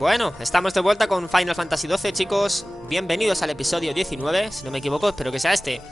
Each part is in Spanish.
Bueno, estamos de vuelta con Final Fantasy XII, chicos. Bienvenidos al episodio 19, si no me equivoco, espero que sea este.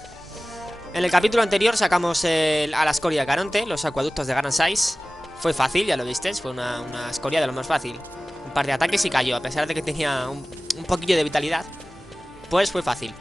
En el capítulo anterior sacamos el, a la escoria de los acueductos de Garan Size. Fue fácil, ya lo visteis, fue una, escoria de lo más fácil. Un par de ataques y cayó, a pesar de que tenía un, un poquillo de vitalidad. Pues fue fácil.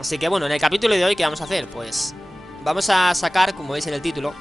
Así que bueno, en el capítulo de hoy, ¿qué vamos a hacer? Pues vamos a sacar, como veis en el título,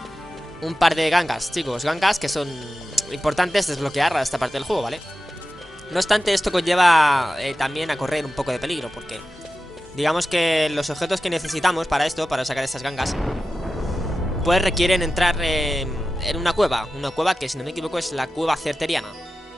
un par de gangas, chicos. Gangas que son importantes desbloquear a esta parte del juego, ¿vale? No obstante, esto conlleva eh, también a correr un poco de peligro, porque digamos que los objetos que necesitamos para esto, para sacar estas gangas, pues requieren entrar en una cueva. Una cueva que, si no me equivoco, es la cueva certeriana.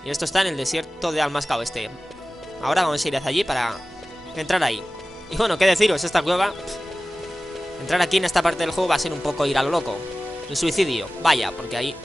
Y esto está en el desierto de Almascao este. Ahora vamos a ir hacia allí para entrar ahí. Y bueno, qué deciros, esta cueva... Entrar aquí en esta parte del juego va a ser un poco ir a lo loco. Un suicidio, vaya, porque ahí...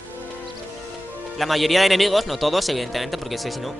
La mayoría de enemigos, no todos, evidentemente, porque si no...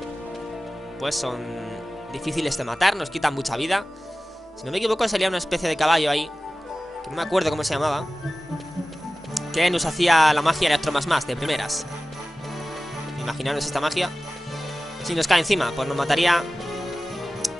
Pues son difíciles de matar, nos quitan mucha vida. Si no me equivoco, salía una especie de caballo ahí. Que no me acuerdo cómo se llamaba. Que nos hacía la magia electro más más, de primeras. Imaginaros esta magia. Si nos cae encima, pues nos mataría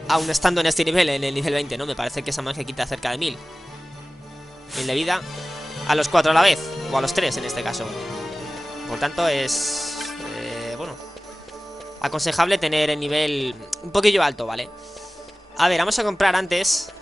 aún estando en este nivel, en el nivel 20, ¿no? Me parece que esa magia quita cerca de mil. Mil de vida. A los cuatro a la vez. O a los tres en este caso. Por tanto, es... Aconsejable tener el nivel un poquillo alto, ¿vale? A ver, vamos a comprar antes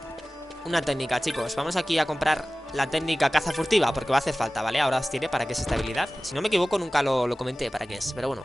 una técnica, chicos. Vamos aquí a comprar la técnica caza furtiva, porque va a hacer falta, ¿vale? Ahora os diré para qué es esta habilidad. Si no me equivoco, nunca lo, lo comenté para qué es, pero bueno.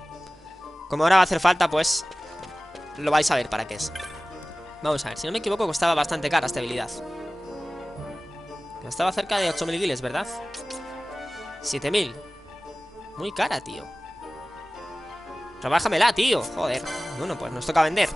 Como ahora va a hacer falta, pues lo vais a ver para qué es. Vamos a ver, si no me equivoco costaba bastante cara esta habilidad Estaba cerca de 8.000 guiles, ¿verdad? 7.000 Muy cara, tío Trabájamela, tío. Joder. Bueno, pues nos toca vender.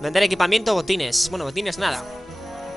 Vender equipamiento, botines Bueno, botines nada.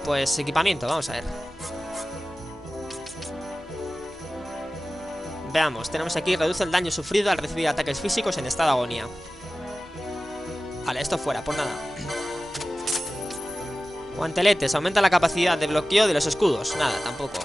Pues equipamiento, vamos a ver. Veamos, tenemos aquí Reduce el daño sufrido al recibir ataques físicos en estado de agonía. Vale, esto fuera, por nada. Guanteletes, aumenta la capacidad de bloqueo de los escudos. Nada, tampoco.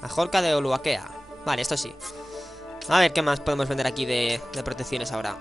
Majorca de Oluaquea Vale, esto sí A ver, ¿qué más podemos vender aquí de, protecciones ahora?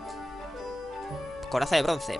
Coraza de bronce.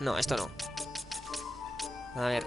No, esto no. A ver.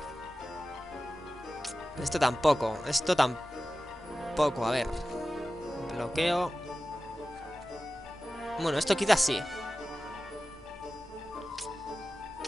Esto tampoco Esto tampoco, a ver. Bloqueo. Bueno, esto quizás sí.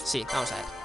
Sí, vamos a ver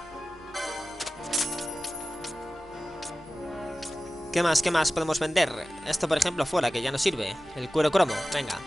¿Qué más, qué más podemos vender? Esto, por ejemplo, fuera, que ya no sirve. El cuero cromo, venga.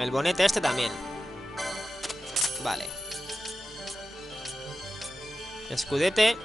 El bonete este también. Vale. Escudete.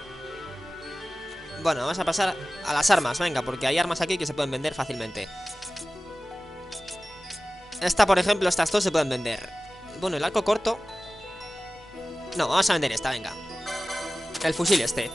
Bueno, vamos a pasar a las armas, venga Porque hay armas aquí que se pueden vender fácilmente. Esta, por ejemplo, estas dos se pueden vender. Bueno, el arco corto. No, vamos a vender esta, venga. El fusil este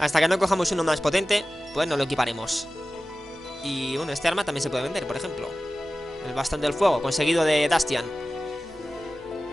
Hasta que no cojamos uno más potente Pues no lo equiparemos. Y bueno, este arma también se puede vender, por ejemplo. El bastón del fuego, conseguido de Dastian.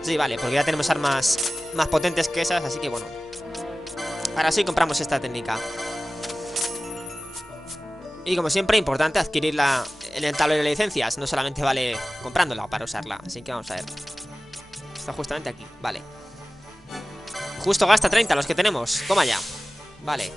Sí, vale, porque ya tenemos armas más potentes que esas Así que bueno. Ahora sí compramos esta técnica. Y como siempre, importante adquirirla en el tablero de licencias. No solamente vale comprándola para usarla. Así que vamos a ver. Está justamente aquí, vale. Justo gasta 30 los que tenemos. Toma ya, vale.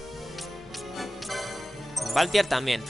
Valtier también.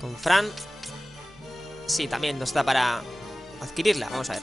Con Fran. Sí, también nos da para adquirirla. Vamos a ver.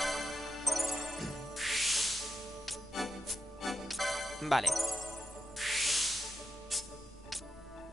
Vale.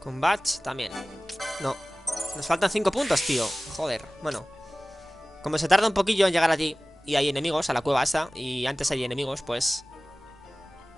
Con Batch también. No. Nos faltan 5 puntos, tío. Joder, bueno. Como se tarda un poquillo en llegar allí y hay enemigos a la cueva esta, y antes hay enemigos, pues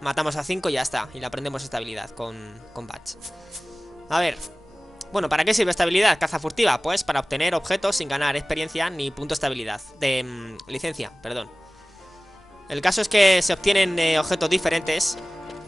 matamos a 5 y ya está. Y le aprendemos esta habilidad con, con Batch. A ver. Bueno, ¿para qué sirve esta habilidad? Caza furtiva. Pues para obtener objetos sin ganar experiencia ni puntos de habilidad. De mmm, licencia, perdón. El caso es que se obtienen eh, objetos diferentes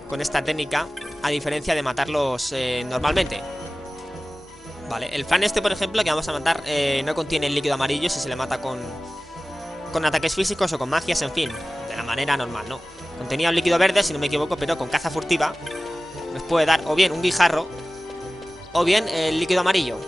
con esta técnica, a diferencia de matarlos eh, normalmente. Vale, el fan este, por ejemplo, que vamos a matar eh, No contiene el líquido amarillo si se le mata con Con ataques físicos o con magias, en fin De la manera normal, ¿no? Contenía un líquido verde, si no me equivoco, pero con caza furtiva. Nos puede dar o bien un guijarro O bien el líquido amarillo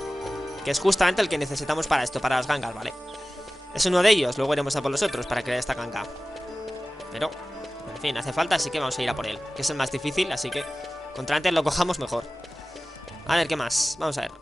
Que es justamente el que necesitamos para esto, para las gangas, ¿vale? Es uno de ellos, luego iremos a por los otros para crear esta ganga. Pero, en fin, hace falta, así que vamos a ir a por él Que es el más difícil, así que contra antes lo cojamos mejor. A ver, ¿qué más? Vamos a ver.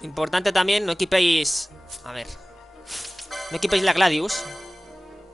Importante también, no equipéis... A ver No equipéis la Gladius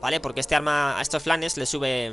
¿Vale? Porque este arma a estos flanes le sube...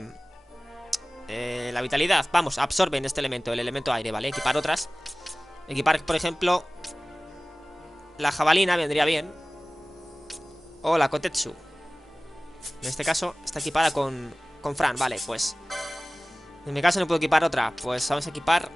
Eh, la vitalidad. Vamos, absorben este elemento, el elemento aire, ¿vale? Equipar otras. Equipar, por ejemplo La jabalina vendría bien. O la Kotetsu. En este caso está equipada con, con Fran, vale, pues. En mi caso no puedo equipar otra. Pues vamos a equipar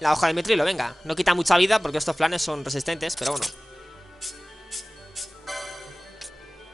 La hoja de metrilo, venga. No quita mucha vida porque estos flanes son resistentes Pero bueno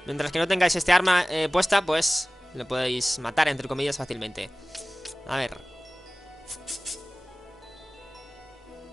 Mientras que no tengáis este arma eh, puesta, pues Lo podéis matar, entre comillas, fácilmente. A ver.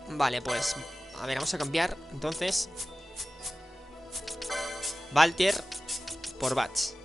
Vale, pues A ver, vamos a cambiar Entonces. Valtier por Bats.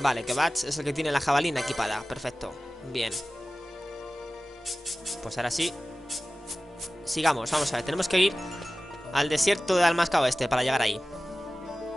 Vale, que Bats es el que tiene la jabalina equipada. Perfecto, bien. Pues ahora sí. Sigamos, vamos a ver, tenemos que ir Al desierto de Almascao este para llegar ahí.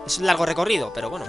Es un largo recorrido, pero bueno.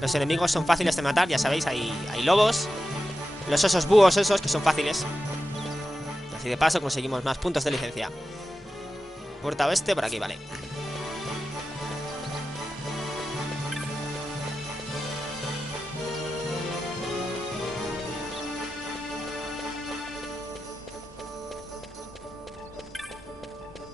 Los enemigos son fáciles de matar, ya sabéis Hay, hay lobos. Los osos búhos esos que son fáciles. Así de paso conseguimos más puntos de licencia. Puerta oeste, por aquí, vale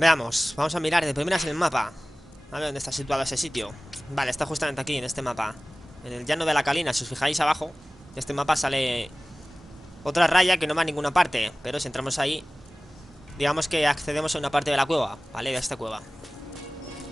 Veamos, vamos a mirar de primeras el mapa. A ver dónde está situado ese sitio. Vale, está justamente aquí, en este mapa. En el llano de la calina, si os fijáis abajo De este mapa sale Otra raya que no va a ninguna parte. Pero si entramos ahí Digamos que accedemos a una parte de la cueva ¿Vale? De esta cueva.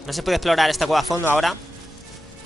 No se puede explorar esta cueva a fondo ahora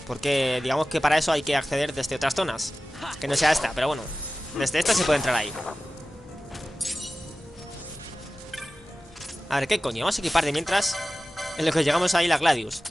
Porque digamos que para eso hay que acceder desde otras zonas Que no sea esta, pero bueno Desde esta se puede entrar ahí A ver, ¿qué coño? Vamos a equipar de mientras En lo que llegamos ahí la Gladius.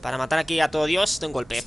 Para matar aquí a todo Dios de un golpe.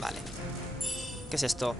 Vale. ¿Qué es esto?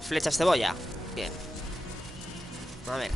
Flechas cebolla. Bien. A ver.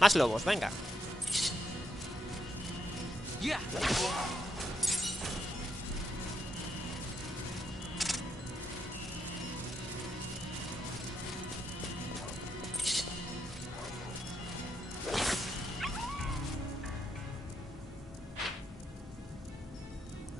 Más lobos, venga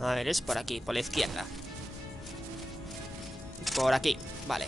A ver, es por aquí, por la izquierda. Por aquí, vale.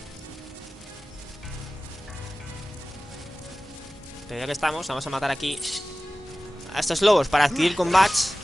Pero ya que estamos, vamos a matar aquí A estos lobos para adquirir combats.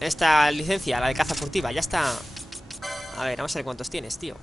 Esta licencia, la de caza furtiva, ya está. A ver, vamos a ver cuántos tienes, tío.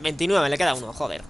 29, le queda uno, joder.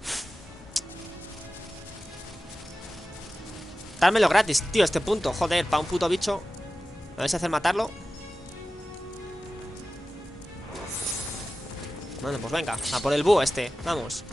Dármelo gratis, tío, este punto, joder, para un puto bicho ¿Me vais a hacer matarlo? Bueno, pues venga, a por el búho este. Vamos.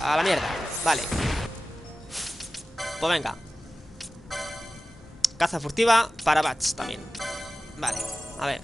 A la mierda, vale. Pues venga. Caza furtiva para bats también. Vale, a ver.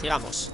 Sigamos.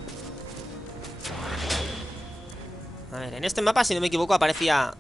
A ver, en este mapa, si no me equivoco, aparecía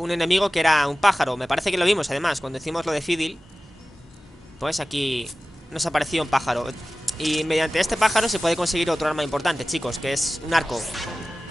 un enemigo que era un pájaro. Me parece que lo vimos además Cuando hicimos lo de Fidil Pues aquí nos apareció un pájaro. Y mediante este pájaro se puede conseguir otro arma importante, chicos Que es un arco.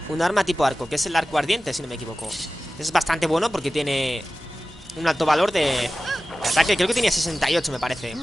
Un arma tipo arco, que es el arco ardiente, si no me equivoco. Es bastante bueno porque tiene Un alto valor de, ataque. Creo que tenía 68, me parece.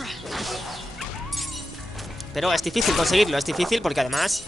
Pero es difícil conseguirlo, es difícil porque además...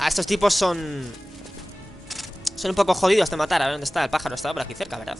A estos tipos son... Son un poco jodidos de matar. A ver dónde está el pájaro. Estaba por aquí cerca, ¿verdad?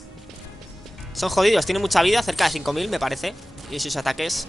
Son jodidos, tienen mucha vida, cerca de 5000 me parece. Y sus ataques...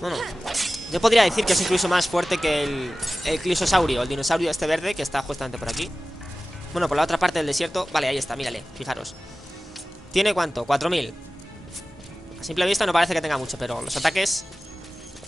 Bueno, yo podría decir que es incluso más fuerte que el, el Clisosaurio, el dinosaurio este verde que está justamente por aquí. Bueno, por la otra parte del desierto. Vale, ahí está, mírale, fijaros. ¿Tiene cuánto? 4000. A simple vista no parece que tenga mucho, pero los ataques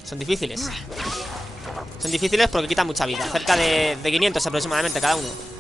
son difíciles. Son difíciles porque quitan mucha vida. Cerca de, de 500 aproximadamente cada uno.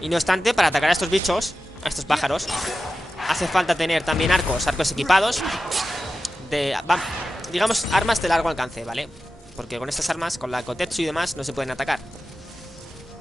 Y no obstante, para atacar a estos bichos, a estos pájaros, hace falta tener también arcos, arcos equipados. De, digamos, armas de largo alcance, ¿vale? Porque con estas armas, con la Kotetsu y demás, no se pueden atacar.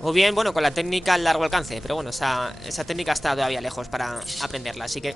O bien, bueno, con la técnica al largo alcance Pero bueno, esa, esa técnica está todavía lejos para aprenderla Así que...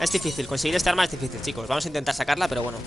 Es difícil, conseguir esta arma es difícil, chicos Vamos a intentar sacarla, pero bueno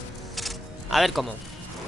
A ver cómo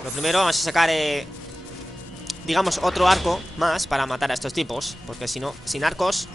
Lo primero vamos a sacar, eh, digamos, otro arco más Para matar a estos tipos Porque si no, sin arcos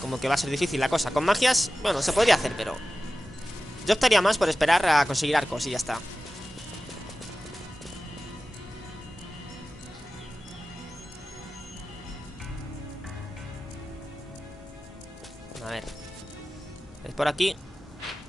Como que va a ser difícil la cosa. Con magias, bueno, se podría hacer, pero Yo optaría más por esperar a conseguir arcos y ya está. A ver. ¿Es por aquí?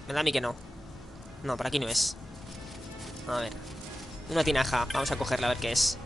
Me da a mí que no No, por aquí no es. A ver. Una tinaja, vamos a cogerla a ver qué es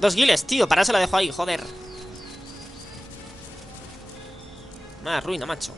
Dos guiles, tío, para eso la dejo ahí, joder. Nada, ruina, macho.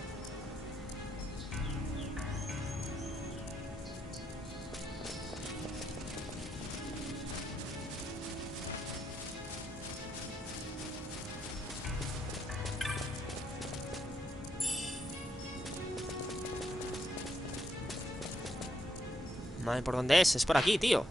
Madre, ¿por dónde es? Es por aquí, tío.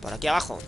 Por aquí abajo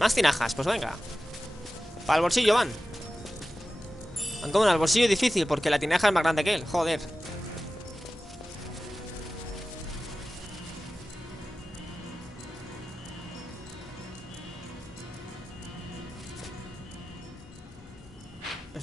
Más tinajas, pues venga. Para el bolsillo van. Van como en el bolsillo difícil Porque la tinaja es más grande que él, joder.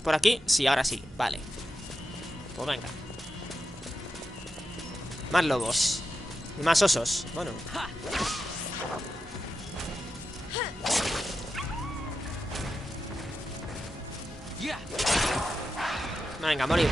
Por aquí? Sí, ahora sí, vale. Pues venga. Más lobos. Y más osos, bueno Venga, morir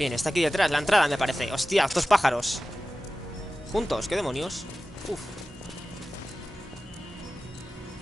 Bien, está aquí detrás, la entrada me parece. Hostia, estos pájaros. Juntos, ¿qué demonios? Uf.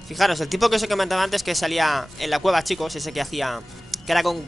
Fijaros, el tipo que os he comentado antes Que salía en la cueva, chicos Ese que hacía, que era con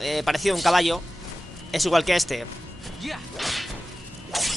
eh, Parecido a un caballo Es igual que este.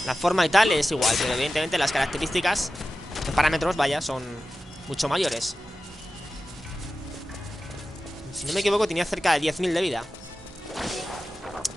La forma y tal es igual Pero evidentemente las características Los parámetros, vaya, son mucho mayores. Si no me equivoco tenía cerca de 10.000 de vida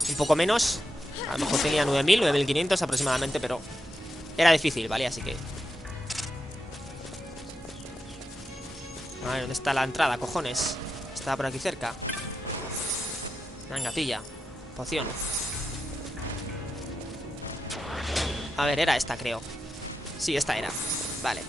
Un poco menos. A lo mejor tenía 9.000, 9.500 aproximadamente Pero era difícil, ¿vale? Así que A ver, ¿dónde está la entrada, cojones? Está por aquí cerca. Venga, pilla. Poción. A ver, era esta, creo. Sí, esta era. Vale.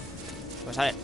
Pues a ver.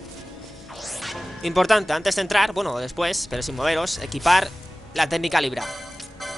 Importante, antes de entrar, bueno, después Pero sin moveros, equipar la técnica Libra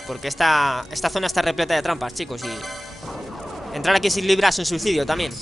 Porque esta, esta zona está repleta de trampas, chicos Y entrar aquí sin Libra es un suicidio también.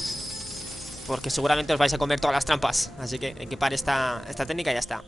Porque seguramente os vais a comer todas las trampas. Así que equipar esta, esta técnica y ya está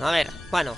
A ver, bueno.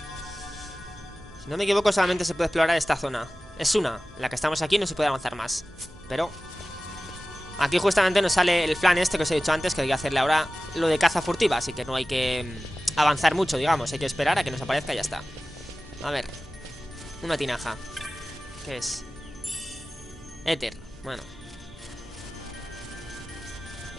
Si no me equivoco solamente se puede explorar esta zona. Es una, la que estamos aquí no se puede avanzar más. Pero Aquí justamente nos sale el plan este que os he dicho antes Que hay que hacerle ahora lo de caza furtiva Así que no hay que mm, avanzar mucho, digamos. Hay que esperar a que nos aparezca y ya está. A ver. Una tinaja. ¿Qué es? Éter, bueno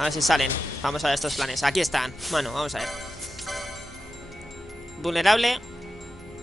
A ver si salen. Vamos a ver estos planes. Aquí están. Bueno, vamos a ver. Vulnerable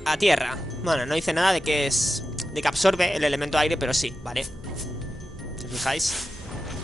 a tierra. Bueno, no dice nada de que es... De que absorbe el elemento aire, pero sí, ¿vale? Si os fijáis.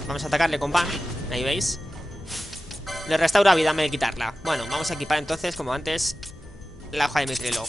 Vamos a atacarle con Ban Ahí veis. Le restaura vida me de quitarla. Bueno, vamos a equipar entonces, como antes La hoja de mitrilo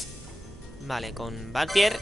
Vale, con Valtier.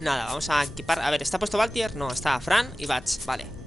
Nada, vamos a equipar. A ver, ¿está puesto Valtier? No, está Fran y Bats. Vale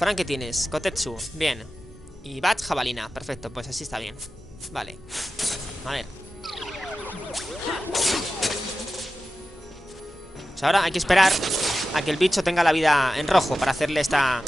Fran, ¿qué tienes? Kotetsu, bien. Y Bat, jabalina, perfecto, pues así está bien. Vale. A ver. Pues ahora hay que esperar A que el bicho tenga la vida en rojo Para hacerle esta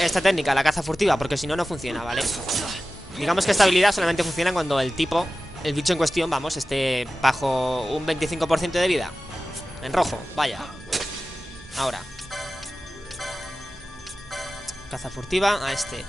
Esta técnica, la caza furtiva, porque si no, no funciona, ¿vale? Digamos que esta habilidad solamente funciona cuando el tipo El bicho en cuestión, vamos, esté bajo un 25% de vida. En rojo, vaya. Ahora Caza furtiva a este.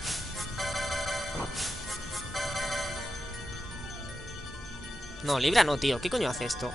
No, libra no, tío. ¿Qué coño hace esto?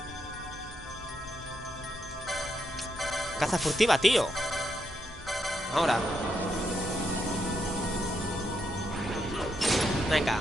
Caza furtiva, tío. Ahora. Venga.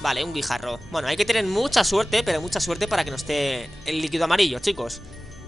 Vale, un guijarro. Bueno, hay que tener mucha suerte Pero mucha suerte para que no esté el líquido amarillo, chicos.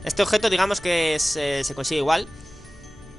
Este objeto, digamos que eh, se consigue igual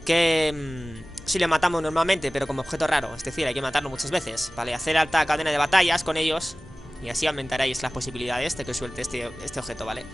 Que... Mmm, si le matamos normalmente, pero como objeto raro. Es decir, hay que matarlo muchas veces Vale, hacer alta cadena de batallas con ellos Y así aumentaréis las posibilidades de que suelte este, este objeto, ¿vale?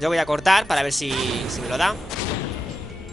Yo voy a cortar para ver si, si me lo da.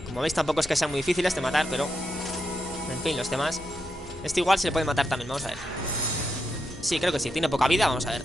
Como veis tampoco es que sean muy difíciles de matar, pero... En fin, los demás. Este igual se le puede matar también, vamos a ver. Sí, creo que sí, tiene poca vida, vamos a ver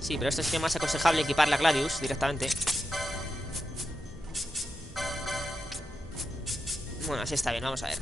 Sí, pero esto sería más aconsejable equipar la Gladius directamente. Bueno, así está bien, vamos a ver.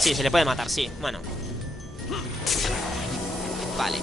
Sí, se le puede matar, sí, bueno. Vale.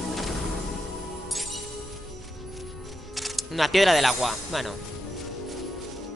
Una piedra del agua, bueno.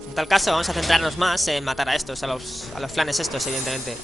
En tal caso vamos a centrarnos más en matar a estos A los, a los flanes estos, evidentemente.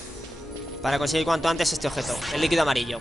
Para conseguir cuanto antes este objeto El líquido amarillo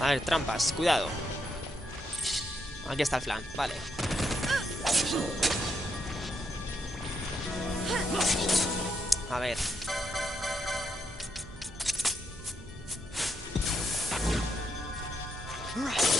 A ver, trampas, cuidado. Aquí está el flan, vale. A ver.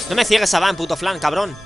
No me ciegues a Van, puto flan, cabrón.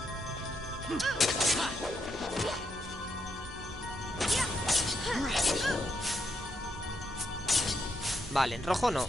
Vale, en rojo no.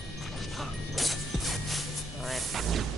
A ver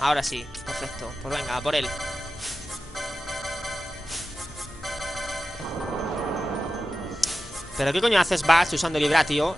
Ahora sí, perfecto. Pues venga, por él. ¿Pero qué coño haces, Bash, usando Libra, tío?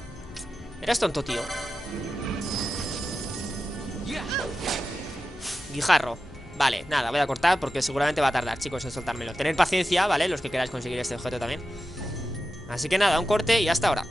Eres tonto, tío. Guijarro. Vale, nada, voy a cortar porque seguramente va a tardar, chicos, en soltármelo. Tener paciencia, ¿vale? Los que queráis conseguir este objeto también. Así que nada, un corte y hasta ahora.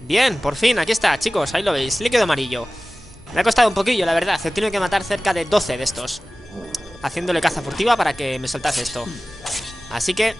Bien, por fin, aquí está, chicos, ahí lo veis. Líquido amarillo me ha costado un poquillo, la verdad. He tenido que matar cerca de 12 de estos Haciéndole caza furtiva para que me soltase esto. Así que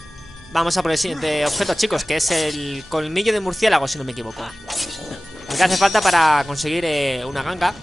Vamos a por el siguiente objeto, chicos Que es el colmillo de murciélago, si no me equivoco. Que hace falta para conseguir eh, una ganga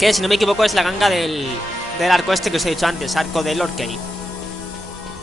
Que, si no me equivoco, es la ganga del, del arco este que os he dicho antes Arco de Lorkey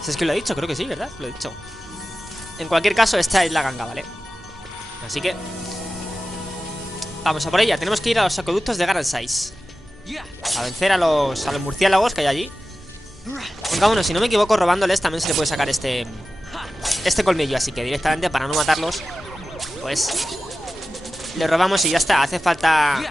Si es que lo he dicho, creo que sí, ¿verdad? Lo he dicho. En cualquier caso, esta es la ganga, ¿vale? Así que Vamos a por ella, tenemos que ir a los acueductos de Garansais A vencer a los, a los murciélagos que hay allí. Aunque si no me equivoco, robándoles también se le puede sacar este Este colmillo, así que directamente para no matarlos Pues Le robamos y ya está, hace falta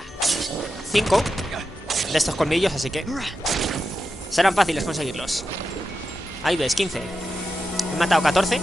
5 De estos colmillos, así que Serán fáciles conseguirlos. Ahí ves, 15 He matado 14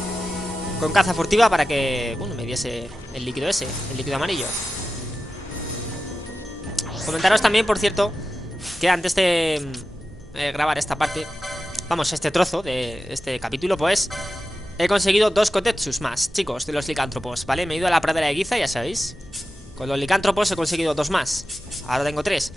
con caza furtiva para que, bueno, me diese el líquido ese, el líquido amarillo. Comentaros también, por cierto, que antes de eh, grabar esta parte, vamos, este trozo de este capítulo, pues, he conseguido dos Kotetsus más, chicos, de los licántropos, ¿vale? Me he ido a la pradera de Giza, ya sabéis. Con los licántropos he conseguido dos más. Ahora tengo tres.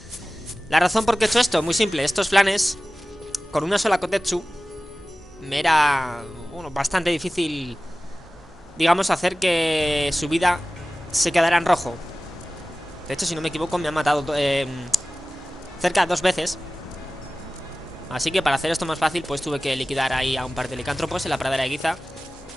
La razón por qué he hecho esto, muy simple, estos planes, con una sola Kotetsu, me era, bueno, bastante difícil, digamos, hacer que su vida se quedara en rojo. De hecho, si no me equivoco, me ha matado eh, cerca de dos veces. Así que para hacer esto más fácil, pues tuve que liquidar ahí a un par de licántropos en la pradera de Giza.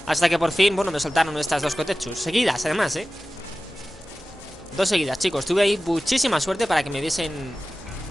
Hasta que por fin, bueno, me soltaron estas dos Kotechus. Seguidas, además, ¿eh? Dos seguidas, chicos. Tuve ahí muchísima suerte para que me diesen...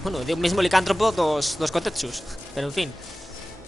Bueno, de un mismo licántropo, dos, dos Kotechus. Pero en fin.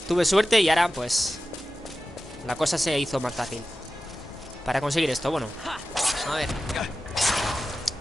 Tuve suerte y ahora, pues... La cosa se hizo más fácil. Para conseguir esto, bueno. A ver.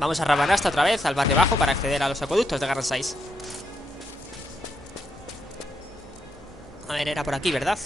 Vamos a Rabanasta otra vez, al barrio bajo, para acceder a los acueductos de Garden A ver, era por aquí, ¿verdad?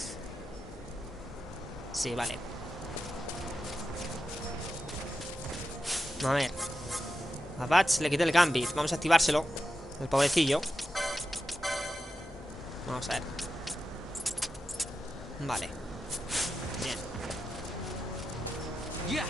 Sí, vale. A ver. A Bats le quité el Gambit. Vamos a activárselo El pobrecillo. Vamos a ver. Vale. Bien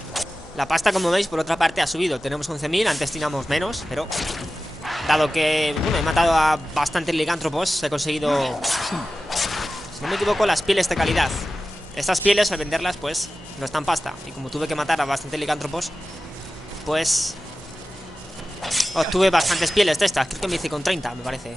la pasta, como veis, por otra parte ha subido. Tenemos 11.000, antes teníamos menos Pero, dado que, bueno, he matado a bastantes licántropos He conseguido Si no me equivoco, las pieles de calidad. Estas pieles, al venderlas, pues, no están pasta. Y como tuve que matar a bastantes licántropos Pues Obtuve bastantes pieles de estas. Creo que me hice con 30, me parece.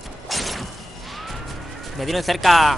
Me dieron cerca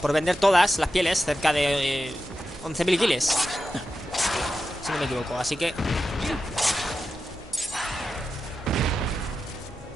Por vender todas las pieles Cerca de eh, 11.000 kiles si no me equivoco, así que...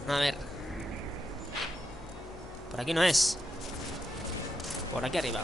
A ver. Por aquí no es. Por aquí arriba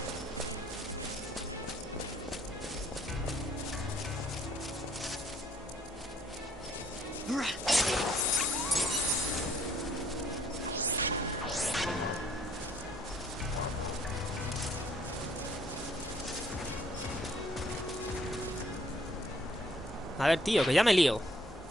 ver, tío, que ya me lío.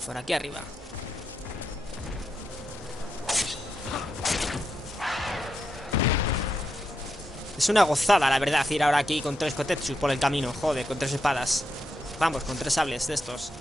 Por aquí arriba. Es una gozada, la verdad, ir ahora aquí con tres Kotetsu por el camino. Joder, con tres espadas. Vamos, con tres sables de estos.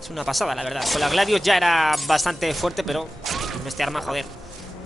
Es una pasada, la verdad. Con la Gladius ya era bastante fuerte, pero Con este arma, joder.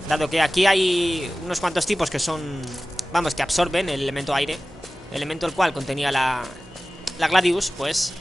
Dado que aquí hay unos cuantos tipos que son Vamos, que absorben el elemento aire Elemento el cual contenía la La Gladius, pues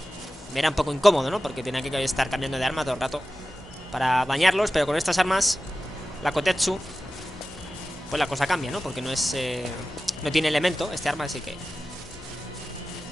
me era un poco incómodo, ¿no? Porque tenía que estar cambiando de arma todo el rato Para bañarlos, pero con estas armas La Kotetsu Pues la cosa cambia, ¿no? Porque no es... Eh, no tiene elemento este arma, así que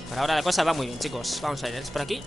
Por ahora la cosa va muy bien, chicos Vamos a ir, ¿es por aquí?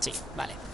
Sí, vale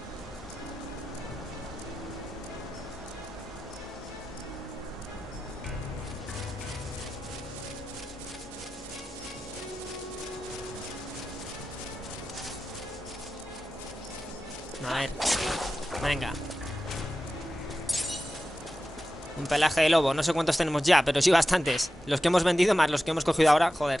pelaje de lobo. No sé cuántos tenemos ya, pero sí bastantes. Los que hemos vendido más los que hemos cogido ahora Joder.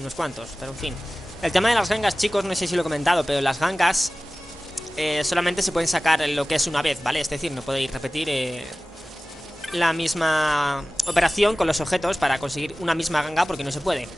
Unos cuantos, pero en fin. El tema de las gangas, chicos, no sé si lo he comentado Pero las gangas eh, Solamente se pueden sacar lo que es una vez, ¿vale? Es decir, no podéis repetir eh, La misma operación con los objetos Para conseguir una misma ganga Porque no se puede.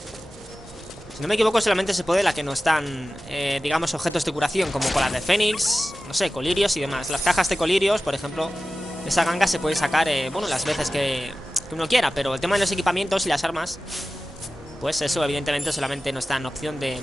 Si no me equivoco, solamente se puede la que no están, eh, digamos, objetos de curación, como colas de fénix, no sé, colirios y demás. Las cajas de colirios, por ejemplo, esa ganga se puede sacar, eh, bueno, las veces que, uno quiera, pero el tema de los equipamientos y las armas, pues eso, evidentemente, solamente no está en opción de,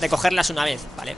de cogerlas una vez, ¿vale?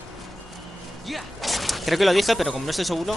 Creo que lo dije, pero como no estoy seguro,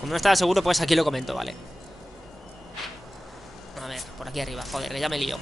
como no estaba seguro, pues aquí lo comento, ¿vale? A ver, por aquí arriba, joder, que ya me lío.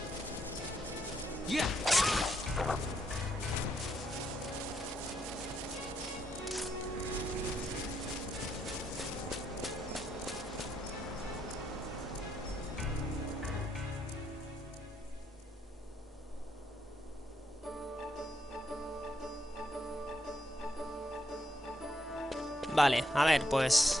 Pues...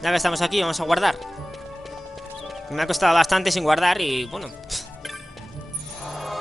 Ya que estamos aquí, vamos a guardar. Me ha costado bastante sin guardar y, bueno...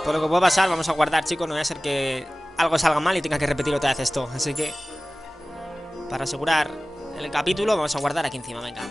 Por lo que puede pasar, vamos a guardar, chicos. No voy a ser que algo salga mal y tenga que repetir otra vez esto. Así que... Para asegurar el capítulo, vamos a guardar aquí encima, venga.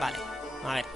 Vale, a ver.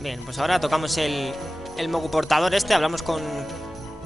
Bien, pues ahora tocamos el, el Mogu portador este, hablamos con...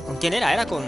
¿Con quién era? Era con...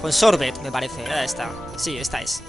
Con Sorbet, me parece, era esta. Sí, esta es.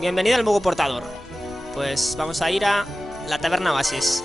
Bienvenido al Mogu portador. Pues vamos a ir a la taberna Bases.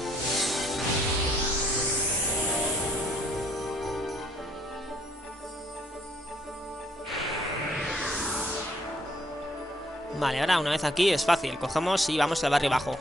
Vale, ahora una vez aquí es fácil. Cogemos y vamos al barrio bajo.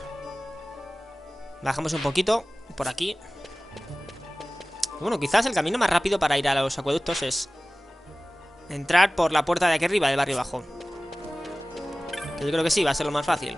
Bajamos un poquito por aquí. Bueno, quizás el camino más rápido para ir a los acueductos es entrar por la puerta de aquí arriba del barrio bajo. Yo creo que sí, va a ser lo más fácil.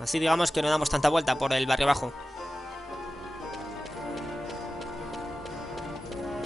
Así digamos que no damos tanta vuelta por el barrio bajo.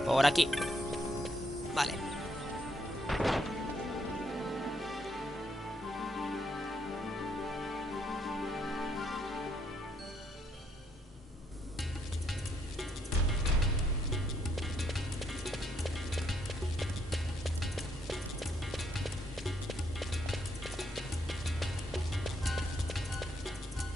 Por aquí.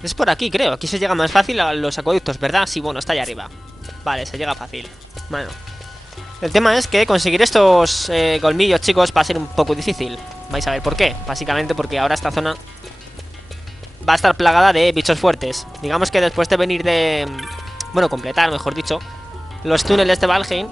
Es por aquí, creo. Aquí se llega más fácil a los acueductos, ¿verdad? Sí, bueno, está allá arriba. Vale, se llega fácil. Bueno. El tema es que conseguir estos eh, colmillos, chicos, va a ser un poco difícil. Vais a ver por qué. Básicamente porque ahora esta zona va a estar plagada de bichos fuertes. Digamos que después de venir de... Bueno, completar, mejor dicho, los túneles de Valheim,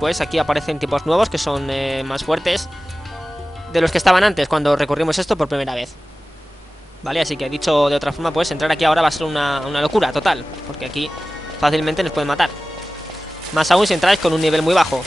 pues aquí aparecen tipos nuevos que son eh, más fuertes de los que estaban antes cuando recorrimos esto por primera vez. ¿Vale? Así que dicho de otra forma, pues entrar aquí ahora va a ser una, locura total. Porque aquí fácilmente nos pueden matar. Más aún si entráis con un nivel muy bajo.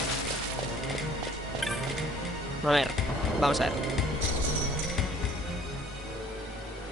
A ver, vamos a ver.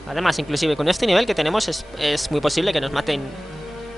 Además, inclusive con este nivel que tenemos es, es, muy posible que nos maten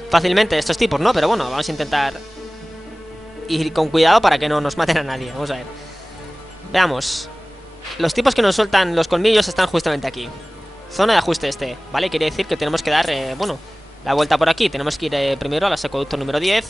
fácilmente estos tipos, ¿no? Pero bueno, vamos a intentar ir con cuidado para que no nos maten a nadie. Vamos a ver. Veamos. Los tipos que nos sueltan los colmillos están justamente aquí. Zona de ajuste este, ¿vale? Quiere decir que tenemos que dar, eh, bueno, la vuelta por aquí. Tenemos que ir eh, primero a la acueducto número 10,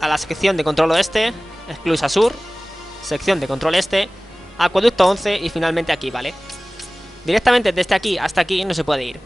a la sección de control oeste, exclusa sur, sección de control este, acueducto 11 y finalmente aquí, ¿vale? Directamente desde aquí hasta aquí no se puede ir.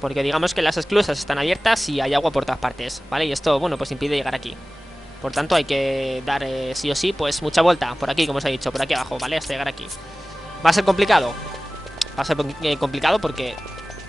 Porque digamos que las esclusas están abiertas y hay agua por todas partes, ¿vale? Y esto, bueno, pues impide llegar aquí. Por tanto, hay que dar eh, sí o sí, pues mucha vuelta por aquí, como os he dicho, por aquí abajo, ¿vale? Hasta llegar aquí. ¿Va a ser complicado? Va a ser complicado porque,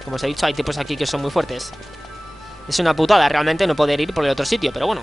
como os he dicho, hay tipos aquí que son muy fuertes. Es una putada realmente no poder ir por el otro sitio, pero bueno.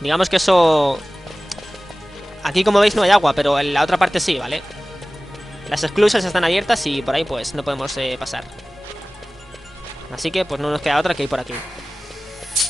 Digamos que eso... Aquí, como veis, no hay agua, pero en la otra parte sí, ¿vale? Las esclusas están abiertas y por ahí, pues, no podemos eh, pasar. Así que, pues, no nos queda otra que ir por aquí.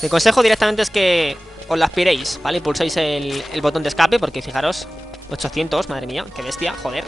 Mi consejo directamente es que os las piréis, ¿vale? Pulsáis el, el botón de escape, porque fijaros, 800, madre mía, qué bestia, joder.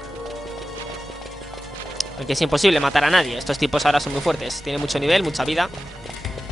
Porque es imposible matar a nadie. Estos tipos ahora son muy fuertes. Tienen mucho nivel, mucha vida.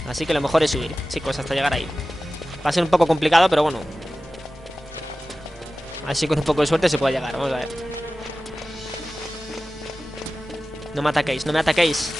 Así que lo mejor es subir, chicos, hasta llegar ahí. Va a ser un poco complicado, pero bueno. Así con un poco de suerte se puede llegar. Vamos a ver. No me ataquéis, no me ataquéis.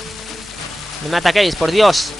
No me ataquéis, por Dios.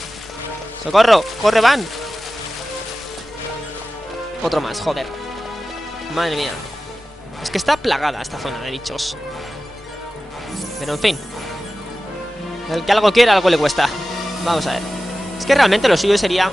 ¡Socorro! ¡Corre, van! Otro más, joder. Madre mía. Es que está plagada esta zona de bichos. Pero en fin. El que algo quiera, algo le cuesta. Vamos a ver. Es que realmente lo suyo sería...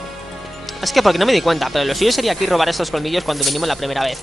Es que porque no me di cuenta, pero lo suyo sería aquí robar estos colmillos cuando vinimos la primera vez.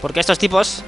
Porque estos tipos,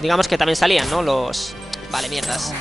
digamos que también salían, ¿no? Los... Vale, mierdas.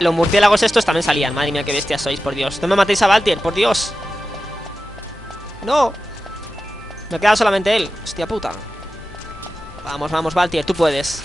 Los murciélagos estos también salían. Madre mía, qué bestias sois, por Dios. No me matéis a Valtier, por Dios. ¡No! Me queda solamente él. Hostia puta. Vamos, vamos, Valtier, tú puedes.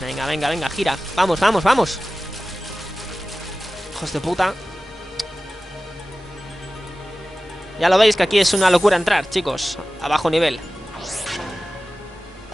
Venga, venga, venga, gira Vamos, vamos, vamos Hijos de puta Ya lo veis que aquí es una locura entrar, chicos A bajo nivel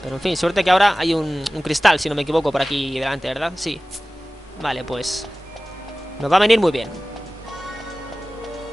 Pero en fin, suerte que ahora hay un, cristal Si no me equivoco, por aquí delante, ¿verdad? Sí Vale, pues Nos va a venir muy bien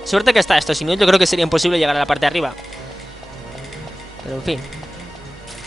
Suerte que está esto, si no yo creo que sería imposible llegar a la parte de arriba. Pero en fin.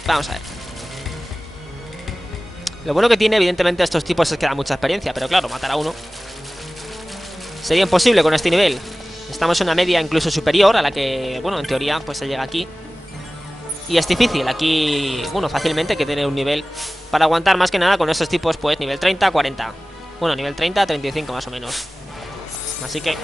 Vamos a ver. Lo bueno que tiene, evidentemente, estos tipos es que da mucha experiencia, pero claro, matar a uno sería imposible con este nivel. Estamos en una media incluso superior a la que, bueno, en teoría, pues se llega aquí. Y es difícil, aquí, bueno, fácilmente que tener un nivel para aguantar más que nada con estos tipos, pues nivel 30, 40. Bueno, nivel 30, 35 más o menos. Así que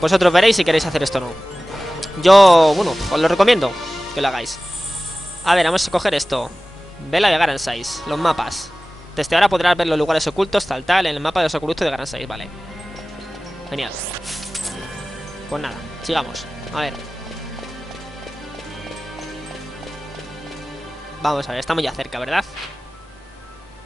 vosotros veréis si queréis hacer esto o no. Yo, bueno, os lo recomiendo que lo hagáis. A ver, vamos a coger esto. Vela de Garansais, los mapas. Desde ahora podrás ver los lugares ocultos, tal, tal, en el mapa de los ocultos de Garansais, vale. Genial. Pues nada, sigamos. A ver. Vamos a ver, estamos ya cerca, ¿verdad?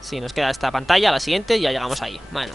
Sí, nos queda esta pantalla, la siguiente, y ya llegamos ahí. Bueno.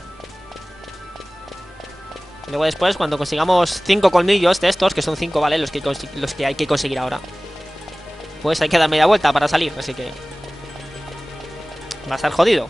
Luego después, cuando consigamos 5 colmillos de estos, que son 5, ¿vale? Los que, los que hay que conseguir ahora. Pues hay que dar media vuelta para salir, así que... Va a estar jodido.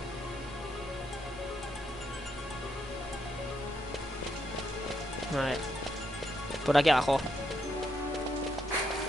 A ver. Por aquí abajo.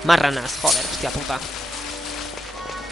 Más ranas, joder, hostia puta.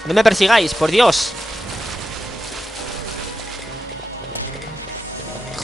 No me persigáis, por Dios.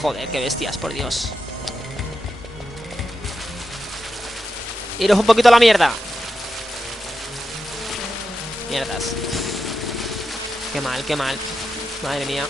Joder, qué bestias, por Dios. Iros un poquito a la mierda. Mierdas. Qué mal, qué mal. Madre mía.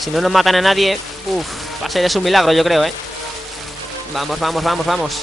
Si no nos matan a nadie, uff, va a ser eso un milagro, yo creo, ¿eh? Vamos, vamos, vamos, vamos.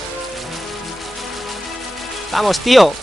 Vamos, tío.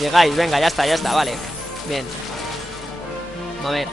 Llegáis, venga, ya está, ya está, vale. Bien. A ver.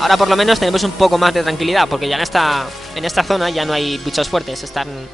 Ahora por lo menos tenemos un poco más de tranquilidad, porque ya en esta, en esta zona ya no hay bichos fuertes. Están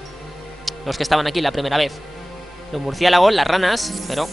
los que estaban aquí la primera vez. Los murciélagos, las ranas, pero...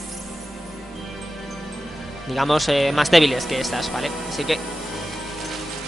Digamos, eh, más débiles que estas, ¿vale? Así que...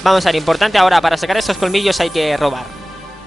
Vamos a ver, importante ahora, para sacar estos colmillos hay que robar.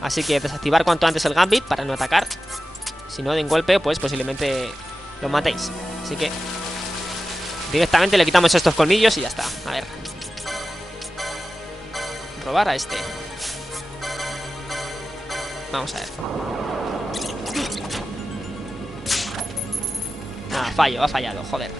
Así que desactivar cuanto antes el Gambit para no atacar. Si no, de un golpe, pues posiblemente lo matéis. Así que... Directamente le quitamos estos colmillos y ya está. A ver. Robar a este. Vamos a ver. Ah, fallo, ha fallado, joder.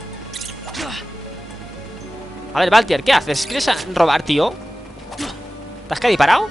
A ver, Valtier, ¿qué haces? ¿Quieres robar, tío? ¿Te has quedado?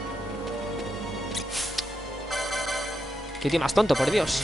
Qué tío más tonto, por Dios.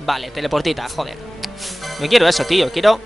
Vale, teleportita, joder. No quiero eso, tío. Quiero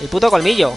el puto colmillo.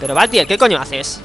Pero, Valtier, ¿qué coño haces?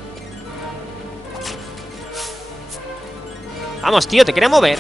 Vamos, tío, te quiere mover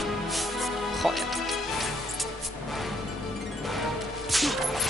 Joder.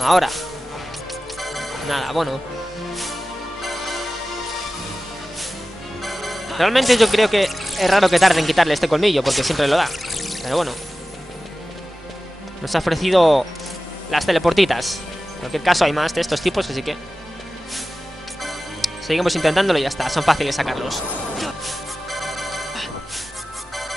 Ahora. Nada, bueno. Realmente yo creo que es raro que tarde en quitarle este colmillo Porque siempre lo da. Pero bueno. Nos ha ofrecido las teleportitas. En cualquier caso hay más de estos tipos Así que Seguimos intentándolo y ya está. Son fáciles sacarlos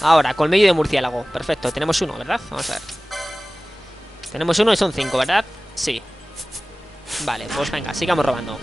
Ahora, colmillo de murciélago. Perfecto, tenemos uno, ¿verdad? Vamos a ver. Tenemos uno y son cinco, ¿verdad? Sí. Vale, pues venga, sigamos robando.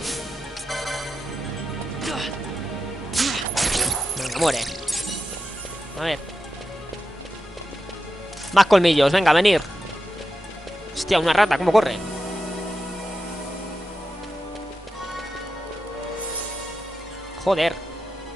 Venga, muere. A ver. Más colmillos, venga, venir. Hostia, una rata, ¿cómo corre? Joder.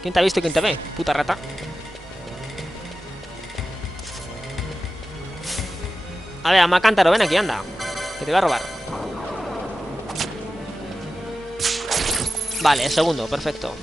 ¿Quién te ha visto y quién te ve? Puta rata. A ver, ama cántaro, ven aquí, anda Que te va a robar. Vale, segundo, perfecto.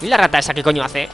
¿Y la rata esa qué coño hace?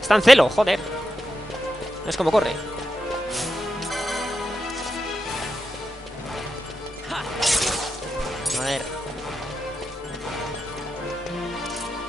Está en celo, joder. No es como corre. A ver.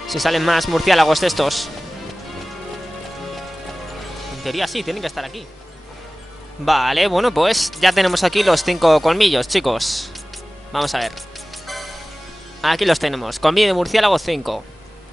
Si salen más murciélagos de estos en teoría sí, tienen que estar aquí. Vale, bueno, pues ya tenemos aquí los cinco colmillos, chicos. Vamos a ver. Aquí los tenemos. Colmillo de murciélago 5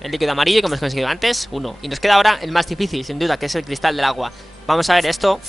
El líquido amarillo que hemos conseguido antes, 1 Y nos queda ahora el más difícil, sin duda, que es el cristal del agua. Vamos a ver, esto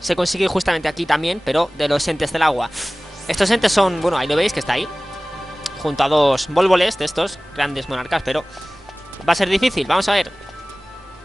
se consigue justamente aquí también, pero de los entes del agua. Estos entes son, bueno, ahí lo veis que está ahí. Junto a dos volvoles de estos, grandes monarcas, pero va a ser difícil, vamos a ver.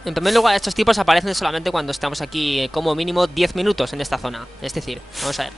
En primer lugar, estos tipos aparecen solamente cuando estamos aquí eh, como mínimo 10 minutos en esta zona. Es decir, vamos a ver.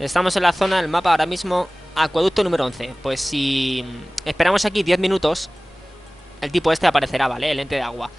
Estamos en la zona del mapa ahora mismo, acueducto número 11. Pues si esperamos aquí 10 minutos, el tipo este aparecerá, ¿vale? El ente de agua.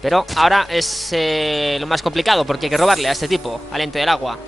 Pero ahora es eh, lo más complicado porque hay que robarle a este tipo, al ente del agua.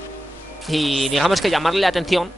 Y digamos que llamarle la atención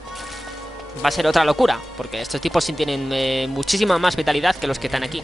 va a ser otra locura, porque estos tipos sí tienen eh, muchísima más vitalidad que los que están aquí.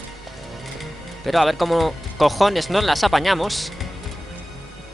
Pero a ver cómo cojones nos las apañamos.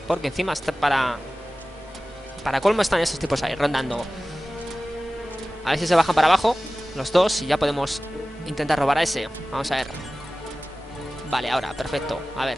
Porque encima está para... Para colmo están esos tipos ahí, rondando. A ver si se bajan para abajo, los dos, y ya podemos intentar robar a ese. Vamos a ver. Vale, ahora, perfecto. A ver.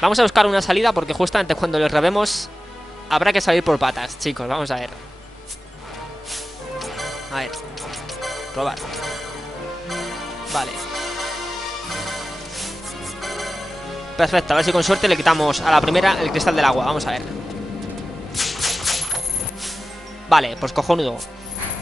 Vamos a buscar una salida porque justamente cuando los robemos habrá que salir por patas, chicos. Vamos a ver. A ver. Probar. Vale. Perfecto, a ver si con suerte le quitamos a la primera el cristal del agua. Vamos a ver. Vale, pues cojonudo.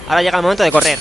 Ahora llega el momento de correr.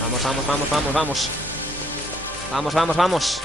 Vamos, vamos, vamos, vamos, vamos. Vamos, vamos, vamos.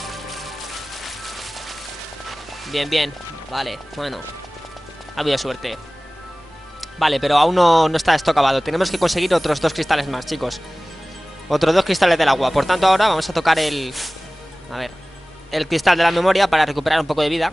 Bien, bien. Vale, bueno. Ha habido suerte. Vale, pero aún no, no está esto acabado. Tenemos que conseguir otros dos cristales más, chicos. Otros dos cristales del agua. Por tanto, ahora vamos a tocar el... A ver. El cristal de la memoria para recuperar un poco de vida.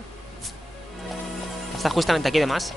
Está justamente aquí de más.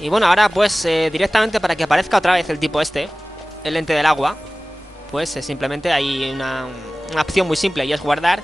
Y bueno, ahora pues eh, directamente para que aparezca otra vez el tipo este, el lente del agua, pues eh, simplemente hay una, una opción muy simple y es guardar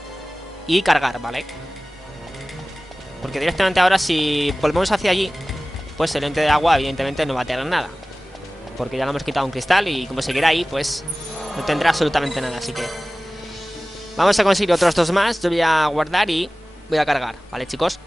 y cargar, ¿vale? Porque directamente ahora si volvemos hacia allí, pues el lente de agua evidentemente no va a tener nada. Porque ya le hemos quitado un cristal y como seguirá ahí, pues no tendrá absolutamente nada, así que... Vamos a conseguir otros dos más, yo voy a guardar y voy a cargar, ¿vale chicos?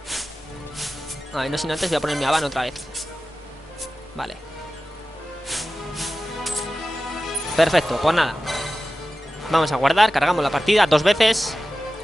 A ver, no sin antes voy a poner mi habano otra vez. Vale. Perfecto, pues nada. Vamos a guardar, cargamos la partida dos veces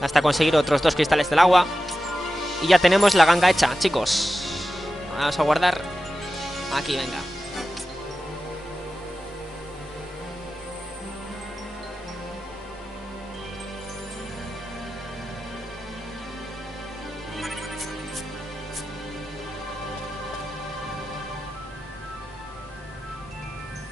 Hasta conseguir otros dos cristales del agua. Y ya tenemos la ganga hecha, chicos. Vamos a guardar. Aquí, venga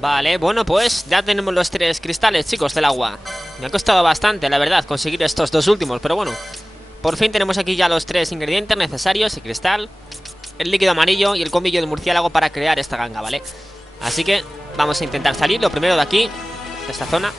Vale, bueno, pues ya tenemos los tres cristales, chicos, del agua Me ha costado bastante, la verdad, conseguir estos dos últimos Pero bueno, por fin tenemos aquí ya los tres ingredientes necesarios El cristal, el líquido amarillo y el combillo de murciélago para crear esta ganga, ¿vale? Así que vamos a intentar salir Lo primero de aquí, de esta zona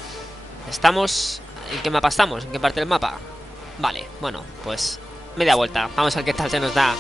Estamos... ¿En qué mapa estamos? ¿En qué parte del mapa? Vale, bueno, pues media vuelta Vamos a ver qué tal se nos da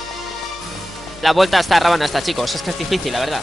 La vuelta está rabana esta, chicos Es que es difícil, la verdad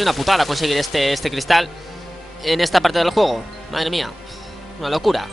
es una putada conseguir este, este cristal en esta parte del juego. Madre mía. Una locura.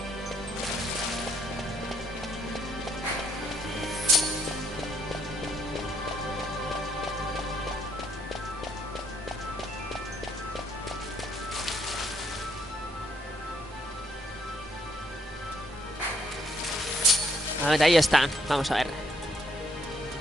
A ver, ahí están. Vamos a ver.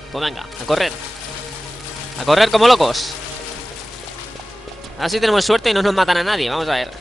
Pues venga, a correr. A correr como locos. Así tenemos suerte y no nos matan a nadie, vamos a ver.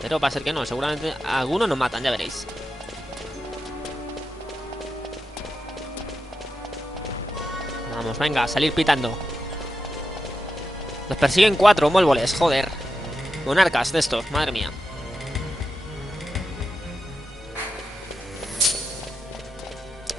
Pero va a ser que no, seguramente algunos nos matan, ya veréis. Vamos, venga, salir pitando. Nos persiguen cuatro molboles, joder. Monarcas de estos, madre mía.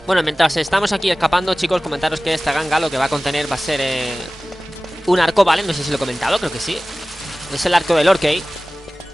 Bueno, mientras estamos aquí escapando, chicos, comentaros que esta ganga lo que va a contener va a ser... Eh un arco, ¿vale? No sé si lo he comentado, creo que sí. Es el arco del Orkey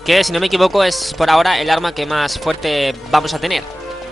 Que, si no me equivoco, es por ahora el arma que más fuerte vamos a tener.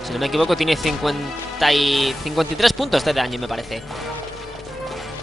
Si no me equivoco, tiene 50 y 53 puntos de daño, me parece.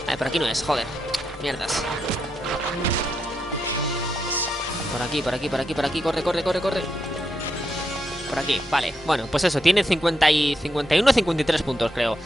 Ver, por aquí no es, joder. Mierdas. Por aquí, por aquí, por aquí, por aquí. Corre, corre, corre, corre. Por aquí, vale. Bueno, pues eso, tiene 50 y 51 53 puntos, creo.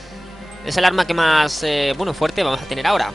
Es el arma que más, eh, bueno, fuerte vamos a tener ahora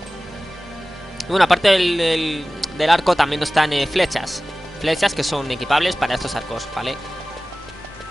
bueno, aparte del, del, arco también están eh, flechas flechas que son equipables para estos arcos, ¿vale?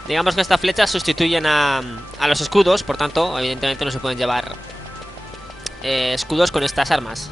Digamos que estas flechas sustituyen a, a los escudos, por tanto, evidentemente no se pueden llevar eh, escudos con estas armas.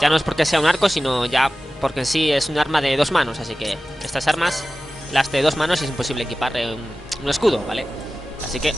Ya no es porque sea un arco, sino ya porque en sí es un arma de dos manos, así que estas armas, las de dos manos, es imposible equipar un, un escudo, ¿vale? Así que,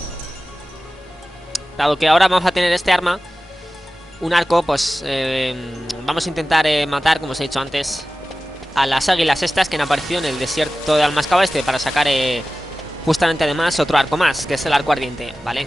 dado que ahora vamos a tener este arma, un arco, pues eh, vamos a intentar eh, matar, como os he dicho antes, a las águilas estas que han aparecido en el desierto de Almascaba este para sacar eh, justamente además otro arco más, que es el arco ardiente, ¿vale?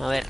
A ver.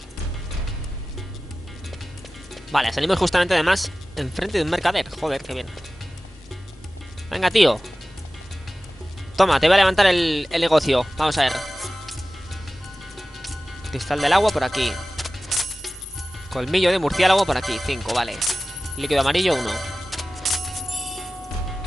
Vale, salimos justamente además enfrente de un mercader. Joder, qué bien. Venga, tío. Toma, te voy a levantar el, el negocio. Vamos a ver. Cristal del agua por aquí. Colmillo de murciélago por aquí. 5, vale. Líquido amarillo, 1.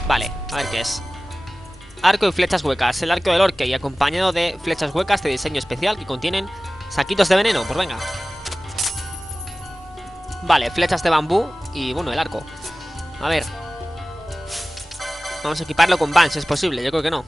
Vale, a ver qué es. Arco y flechas huecas. El arco del orque y acompañado de flechas huecas de diseño especial que contienen saquitos de veneno. Pues venga. Vale, flechas de bambú y bueno, el arco. A ver. Vamos a equiparlo con Vans, es posible, yo creo que no.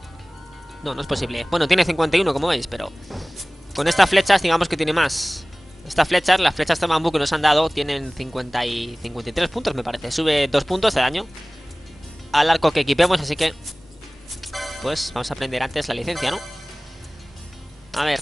No, no es posible. Bueno, tiene 51, como veis, pero... Con estas flechas, digamos que tiene más. Estas flechas, las flechas de bambú que nos han dado, tienen 50 y 53 puntos, me parece. Sube 2 puntos de daño al arco que equipemos, así que... Pues vamos a aprender antes la licencia, ¿no? A ver,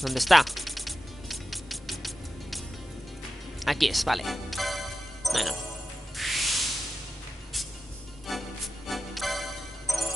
¿dónde está? Aquí es, vale. Bueno.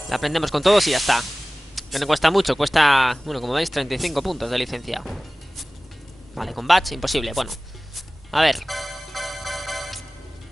La aprendemos con todos y ya está. Que no cuesta mucho, cuesta, bueno, como veis, 35 puntos de licencia. Vale, con batch, imposible, bueno. A ver.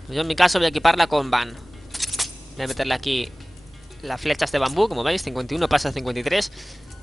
Yo en mi caso voy a equiparla con van. Voy a meterle aquí las flechas de bambú, como veis, 51 pasa a 53.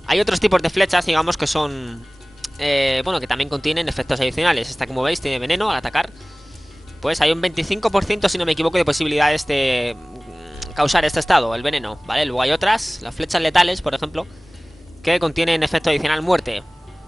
Hay otros tipos de flechas, digamos, que son... Eh, bueno, que también contienen efectos adicionales. Esta, como veis, tiene veneno al atacar. Pues hay un 25%, si no me equivoco, de posibilidades de causar este estado, el veneno, ¿vale? Luego hay otras, las flechas letales, por ejemplo, que contienen efecto adicional muerte.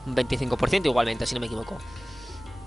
Un 25% igualmente, si no me equivoco.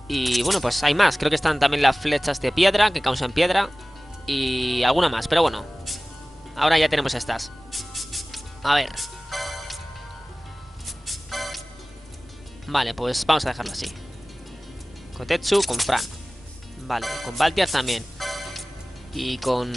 Y bueno, pues hay más. Creo que están también las flechas de piedra, que causan piedra. Y alguna más, pero bueno. Ahora ya tenemos estas. A ver. Vale, pues vamos a dejarlo así. Kotetsu con Fran. Vale, con Valtier también. Y con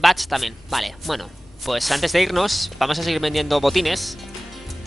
Batch también, vale, bueno Pues antes de irnos, vamos a seguir vendiendo botines.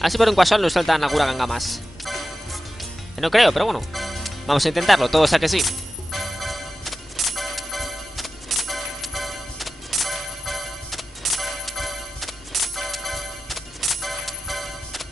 Así por un casual nos saltan alguna ganga más. No creo, pero bueno. Vamos a intentarlo, todo sea que sí.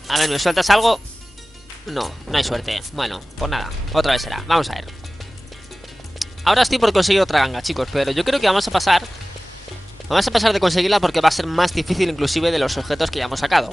A ver, ¿me sueltas algo? No, no hay suerte. Bueno, pues nada, otra vez será. Vamos a ver. Ahora estoy por conseguir otra ganga, chicos Pero yo creo que vamos a pasar Vamos a pasar de conseguirla porque va a ser más difícil inclusive de los objetos que ya hemos sacado.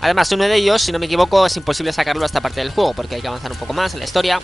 Además, uno de ellos, si no me equivoco, es imposible sacarlo a esta parte del juego porque hay que avanzar un poco más en la historia.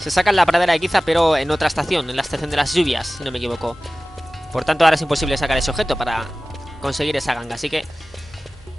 Se saca en la pradera de Giza, pero en otra estación, en la estación de las lluvias, si no me equivoco. Por tanto, ahora es imposible sacar ese objeto para conseguir esa ganga. Así que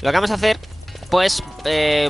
lo que vamos a hacer, pues, eh,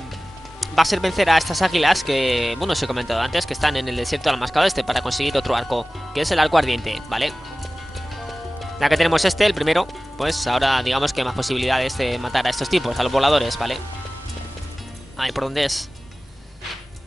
va a ser vencer a estas águilas que, bueno, os he comentado antes, que están en el desierto del Mascado Este para conseguir otro arco, que es el arco ardiente, ¿vale? Ya que tenemos este, el primero, pues ahora digamos que hay más posibilidades de matar a estos tipos, a los voladores, ¿vale? Ahí, ¿por dónde es?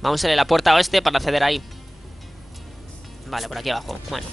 Vamos a ir a la puerta oeste para acceder ahí. Vale, por aquí abajo. Bueno.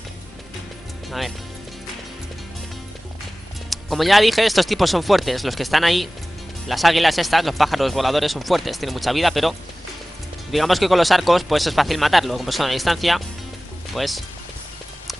A ver. Como ya dije, estos tipos son fuertes. Los que están ahí, las águilas estas, los pájaros voladores son fuertes. Tienen mucha vida, pero... Digamos que con los arcos, pues es fácil matarlo. Como son a distancia, pues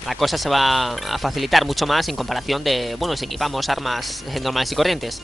la cosa se va a facilitar mucho más en comparación de, bueno, si equipamos armas normales y corrientes.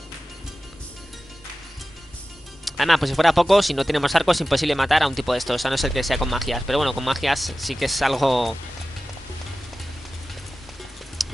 Además, pues si fuera poco, si no tenemos arcos es imposible matar a un tipo de estos, a no ser que sea con magias. Pero bueno, con magias sí que es algo...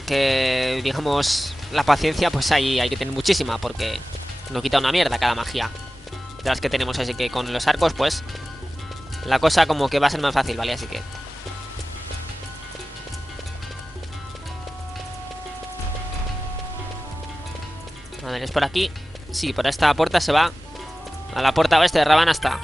Que, digamos, la paciencia pues ahí hay que tener muchísima, porque no quita una mierda cada magia de las que tenemos. Así que con los arcos, pues, la cosa como que va a ser más fácil, ¿vale? Así que A ver, ¿es por aquí? Sí, por esta puerta se va A la puerta oeste de Rabanasta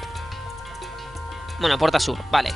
Bueno, puerta sur, vale.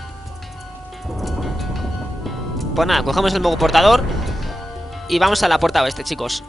Pues nada, cogemos el modo portador y vamos a la puerta oeste, chicos.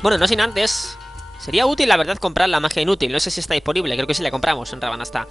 Bueno, no sin antes... Sería útil, la verdad, comprar la magia inútil. No sé si está disponible, creo que sí la compramos en Rabanasta.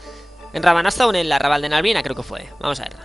En Rabanasta o en la Raval de Nalvina, creo que fue. Vamos a ver.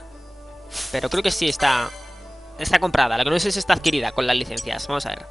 Pero creo que sí está... Está comprada, la que no sé si está adquirida con las licencias. Vamos a ver.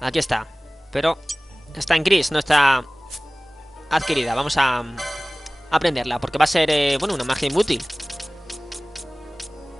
Aquí está. Pero está en gris, no está adquirida. Vamos a aprenderla, porque va a ser, eh, bueno, una magia inútil.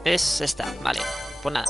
Es esta, vale. Pues nada.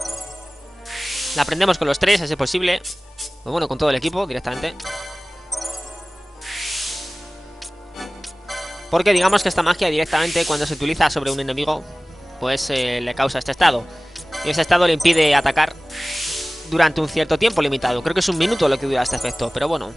La aprendemos con los tres, si es posible. O bueno, con todo el equipo directamente. Porque digamos que esta magia directamente cuando se utiliza sobre un enemigo, pues eh, le causa este estado. Y ese estado le impide atacar durante un cierto tiempo limitado. Creo que es un minuto lo que dura este efecto, pero bueno.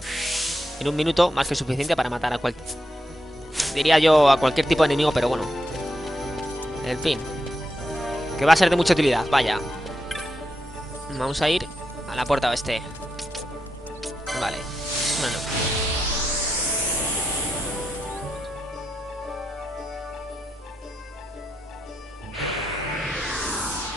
En un minuto más que suficiente para matar a cualquier... Diría yo a cualquier tipo de enemigo, pero bueno. En fin. Que va a ser de mucha utilidad, vaya. Vamos a ir a la puerta oeste. Vale. Bueno.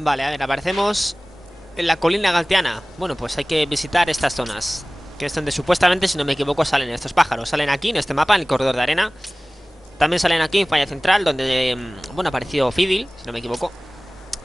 Vale, a ver, aparecemos en la colina galtiana. Bueno, pues hay que visitar estas zonas. Que es donde supuestamente, si no me equivoco, salen estos pájaros. Salen aquí, en este mapa, en el corredor de arena. También salen aquí en Falla Central, donde, mm, bueno, apareció Fidil, si no me equivoco.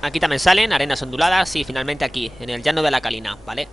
Aquí también salen, arenas onduladas y finalmente aquí, en el llano de la calina, ¿vale?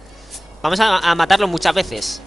Vamos a, a matarlo muchas veces.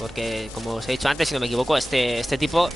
Porque, como os he dicho antes, si no me equivoco, este, este tipo...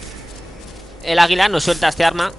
El águila nos suelta este arma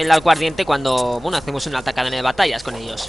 el ardiente cuando, bueno, hacemos una alta cadena de batallas con ellos.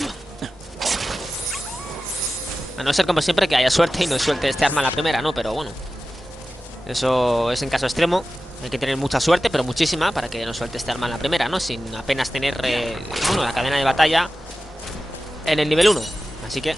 A no ser como siempre que haya suerte y no suelte este arma la primera, ¿no? Pero bueno. Eso es en caso extremo. Hay que tener mucha suerte, pero muchísima, para que no suelte este arma en la primera, ¿no? Sin apenas tener, eh, bueno, la cadena de batalla en el nivel 1. Así que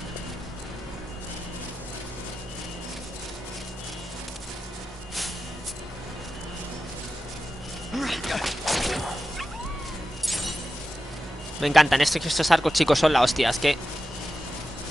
Me encantan. Estos, estos arcos, chicos, son la hostia. Es que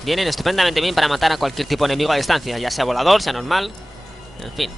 vienen estupendamente bien para matar a cualquier tipo de enemigo a distancia. Ya sea volador, sea normal. En fin.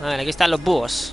A ver, aquí están los búhos.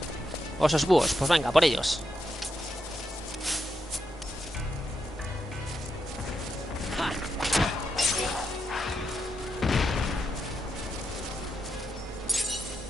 Osos búhos. Pues venga, por ellos.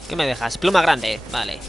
¿Qué me dejas? Pluma grande. Vale.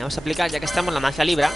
Vamos a aplicar, ya que estamos, la magia libra.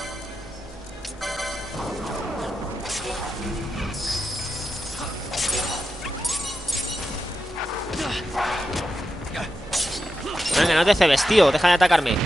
Venga, no te cebes, tío. Deja de atacarme.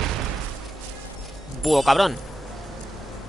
Búho, cabrón.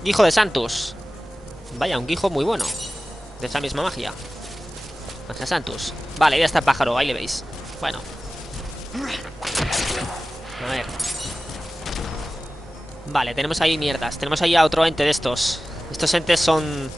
Guijo de Santos. Vaya, un guijo muy bueno. De esa misma magia. Magia Santos. Vale, ya está el pájaro, ahí le veis. Bueno. Vale, tenemos ahí mierdas. Tenemos ahí a otro ente de estos. Estos entes son...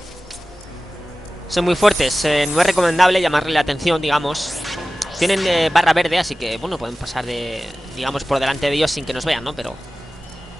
Son muy fuertes. Eh, No es recomendable llamarle la atención, digamos. Tienen eh, barra verde, así que, bueno, pueden pasar de... Digamos, por delante de ellos sin que nos vean, ¿no? Pero...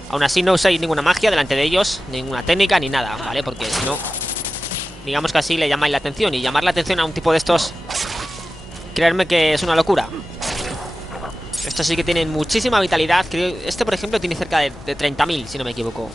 Aún así no usáis ninguna magia delante de ellos Ninguna técnica ni nada, ¿vale? Porque si no... Digamos que así le llamáis la atención. Y llamar la atención a un tipo de estos... Creerme que es una locura estos sí que tienen muchísima vitalidad. este, por ejemplo, tiene cerca de, 30.000, si no me equivoco.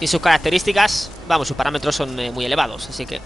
Y sus características, vamos, sus parámetros son eh, muy elevados, así que...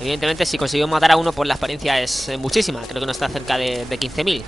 Evidentemente, si conseguimos matar a uno, pues la experiencia es eh, muchísima. Creo que no está cerca de, de 15.000.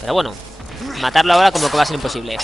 Pero bueno, matarlo ahora como que va a ser imposible.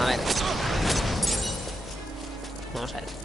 A ver. Vamos a ver.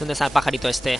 ¿Dónde está el pajarito este?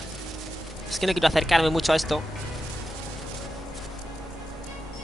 Es que no quiero acercarme mucho a esto.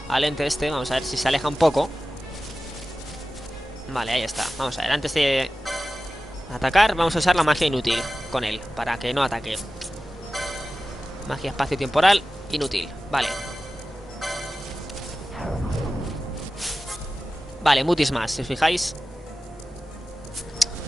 Al ente este, vamos a ver si se aleja un poco. Vale, ahí está. Vamos a ver, antes de Atacar, vamos a usar la magia inútil con él, para que no ataque. Magia espacio-temporal, inútil, vale. Vale, mutis más, si os fijáis.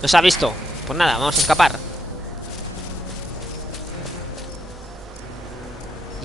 Nos ha visto. Pues nada, vamos a escapar.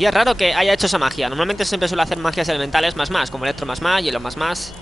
Es raro que haya hecho esa magia. Normalmente siempre suele hacer magias elementales más más, como electro más más, hielo más más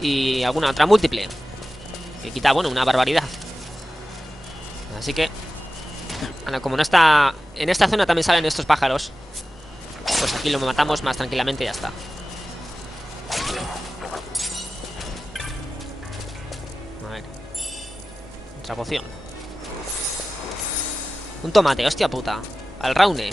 y alguna otra múltiple. Que quita, bueno, una barbaridad. Así que... Bueno, como no está... En esta zona también salen estos pájaros. Pues aquí lo matamos más tranquilamente y ya está. A ver. Otra poción. Un tomate, hostia puta. Al raune.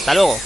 Hasta luego.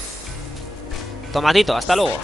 Tomatito, hasta luego.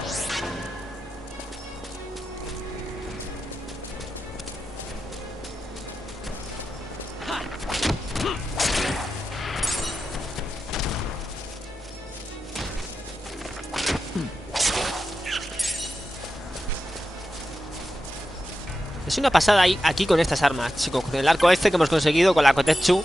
Es una pasada ahí, aquí con estas armas, chicos. Con el arco este que hemos conseguido con la Kotetsu.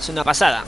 Es una pasada.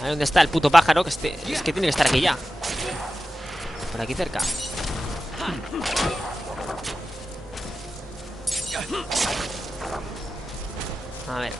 A ver dónde está el puto pájaro. Que este, es que tiene que estar aquí ya. Por aquí cerca. A ver.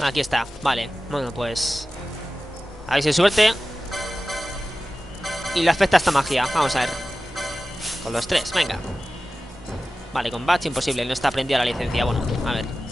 Aquí está, vale. Bueno, pues... A ver si suerte. Y le afecta esta magia. Vamos a ver. Con los tres, venga. Vale, con Batch imposible. No está prendida la licencia. Bueno, a ver.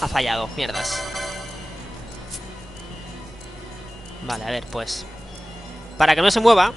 Ha fallado, mierdas. Vale, a ver, pues. Para que no se mueva,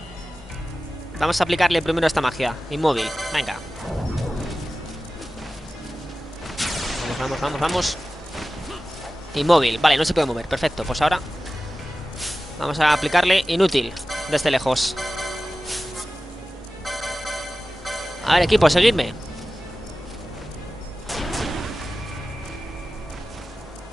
vamos a aplicarle primero esta magia. Inmóvil, venga. Vamos, vamos, vamos, vamos. Inmóvil, vale, no se puede mover, perfecto Pues ahora vamos a aplicarle inútil Desde lejos A ver, equipo, seguidme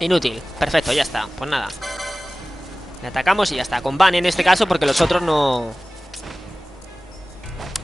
Inútil, perfecto, ya está. Pues nada. Le atacamos y ya está, con Van en este caso Porque los otros no...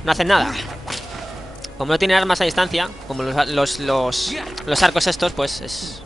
No hacen nada. Como no tienen armas a distancia Como los, los, los, arcos estos Pues es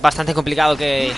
bastante complicado que...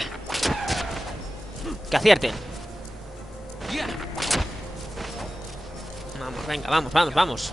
Que acierten. Vamos, venga, vamos, vamos, vamos.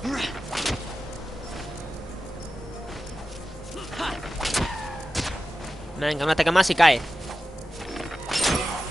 Venga, un ataque más y cae.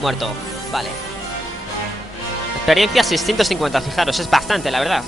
Muerto. Vale. Experiencia 650, fijaros, es bastante, la verdad.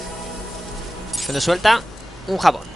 Se nos suelta un jabón.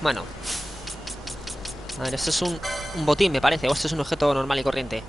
Bueno. A ver, esto es un, botín, me parece. O esto es un objeto normal y corriente.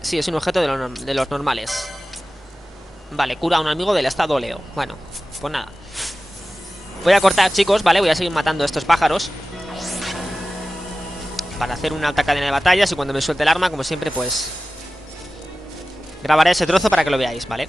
Sí, es un objeto de, los normales. Vale, cura a un amigo del estado Leo. Bueno, pues nada. Voy a cortar, chicos, ¿vale? Voy a seguir matando a estos pájaros. Para hacer una alta cadena de batallas y cuando me suelte el arma, como siempre, pues... Grabaré ese trozo para que lo veáis, ¿vale?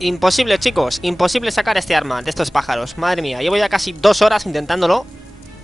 Imposible, chicos, imposible sacar este arma de estos pájaros Madre mía, llevo ya casi dos horas intentándolo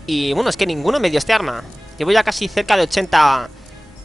Y bueno, es que ninguno me dio este arma. Llevo ya casi cerca de 80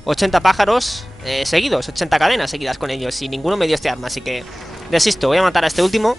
80 pájaros eh, seguidos 80 cadenas seguidas con ellos Y ninguno me dio este arma, así que Desisto, voy a matar a este último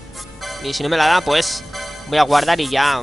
Y si no me la da, pues voy a guardar y ya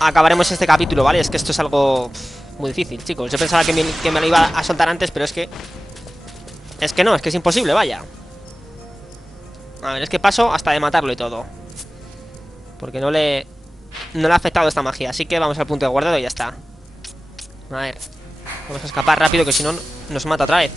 Acabaremos este capítulo, ¿vale? Es que esto es algo muy difícil, chicos. Yo pensaba que me, que me lo iba a soltar antes, pero es que Es que no, es que es imposible, vaya. A ver, es que paso hasta de matarlo y todo. Porque no le... No le ha afectado esta magia Así que vamos al punto de guardado y ya está. A ver Vamos a escapar rápido que si no nos mata otra vez.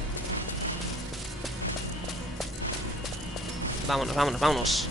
Vámonos, vámonos, vámonos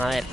A ver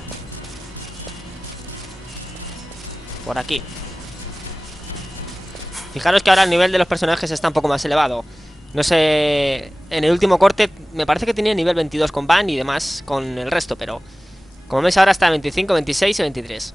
Por aquí Fijaros que ahora el nivel de los personajes está un poco más elevado. No sé... En el último corte me parece que tenía nivel 22 con Van y demás con el resto, pero... Como veis ahora está 25, 26 y 23.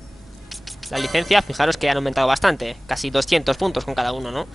La licencia, fijaros que han aumentado bastante. Casi 200 puntos con cada uno, ¿no?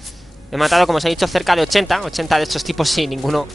He matado, como os he dicho, cerca de 80. 80 de estos tipos, sí, ninguno...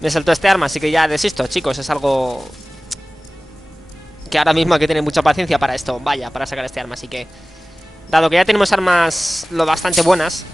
Me saltó este arma, así que ya desisto, chicos. Es algo... Que ahora mismo hay que tener mucha paciencia para esto. Vaya, para sacar este arma, así que... Dado que ya tenemos armas lo bastante buenas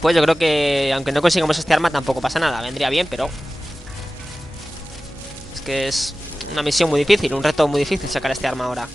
Pues yo creo que Aunque no consigamos este arma tampoco pasa nada Vendría bien, pero Es que es una misión muy difícil Un reto muy difícil sacar este arma ahora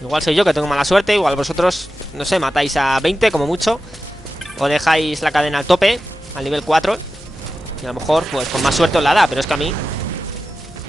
Igual soy yo que tengo mala suerte Igual vosotros, no sé, matáis a 20 como mucho O dejáis la cadena al tope Al nivel 4 Y a lo mejor, pues con más suerte os la da Pero es que a mí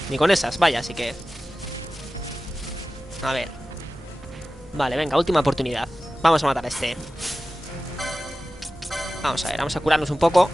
Ni con esas, vaya, así que. A ver. Vale, venga, última oportunidad. Vamos a matar a este. Vamos a ver, vamos a curarnos un poco.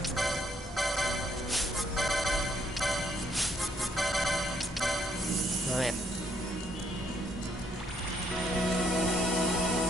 A ver.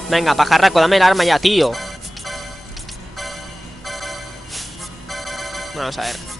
Venga, pajarraco, dame el arma ya, tío. Vamos a ver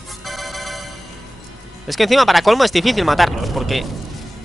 Es que encima para colmo es difícil matarlos Porque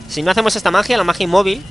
si no hacemos esta magia, la magia inmóvil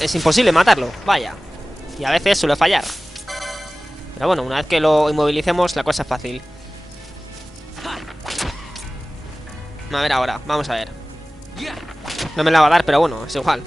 es imposible matarlo, vaya. Y a veces suele fallar. Pero bueno, una vez que lo inmovilicemos, la cosa es fácil. A ver ahora, vamos a ver. No me la va a dar, pero bueno, es igual.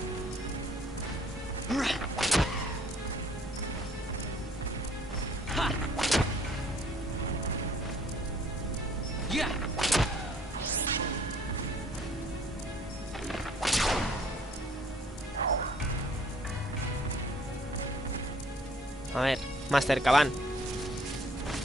Más cerca van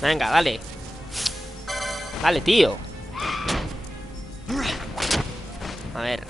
Venga, dale. Dale, tío. A ver.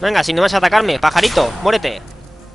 Venga, si no vas a atacarme, pajarito, muérete.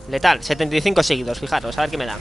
Letal, 75 seguidos, fijaros, a ver qué me da.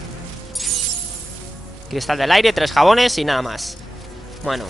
Cristal del aire, tres jabones y nada más. Bueno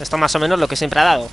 esto más o menos lo que siempre ha dado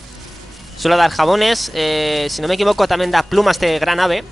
Suelo dar jabones eh, Si no me equivoco también da plumas de gran ave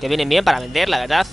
Que vienen bien para vender, la verdad.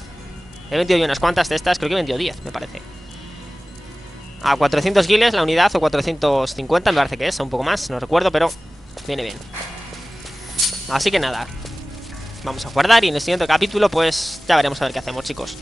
He vendido yo unas cuantas de estas Creo que he vendido 10, me parece. A 400 giles la unidad O 450 me parece que es, un poco más No recuerdo, pero viene bien. Así que nada Vamos a guardar y en el siguiente capítulo Pues ya veremos a ver qué hacemos, chicos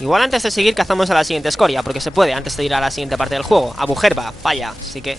Igual antes de seguir cazamos a la siguiente escoria Porque se puede, antes de ir a la siguiente parte del juego. A Bujerba, vaya, así que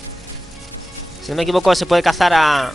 Si no me equivoco se puede cazar a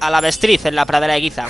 A la bestriz en la pradera de Guiza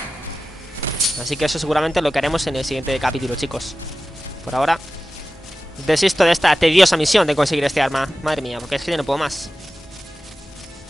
Así que eso seguramente lo que haremos en el siguiente capítulo, chicos. Por ahora Desisto de esta tediosa misión de conseguir este arma. Madre mía, porque es que ya no puedo más.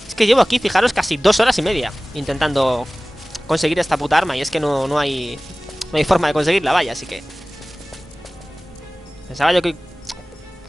Es que llevo aquí, fijaros, casi dos horas y media Intentando conseguir esta puta arma Y es que no, no hay No hay forma de conseguirla, vaya, así que Pensaba yo que...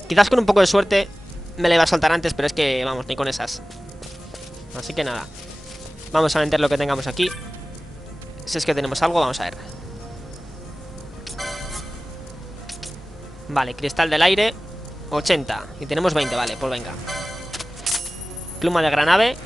Quizás con un poco de suerte me la iba a soltar antes, pero es que, vamos, ni con esas. Así que nada. Vamos a vender lo que tengamos aquí. Si es que tenemos algo, vamos a ver. Vale, cristal del aire 80, y tenemos 20, vale, pues venga Pluma de granave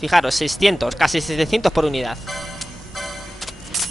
Fijaros, 600, casi 700 por unidad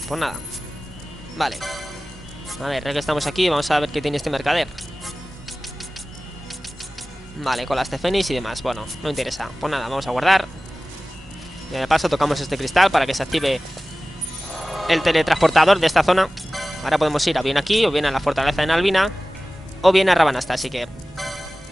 Pues nada Vale a ver, ya que estamos aquí, vamos a ver qué tiene este mercader. Vale, con las Fénix y demás Bueno, no interesa, pues nada, vamos a guardar. Y de paso tocamos este cristal Para que se active el teletransportador de esta zona. Ahora podemos ir a bien aquí, o bien a la fortaleza de Nalvina O bien a Rabanasta, así que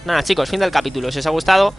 Nada chicos, fin del capítulo. Si os ha gustado,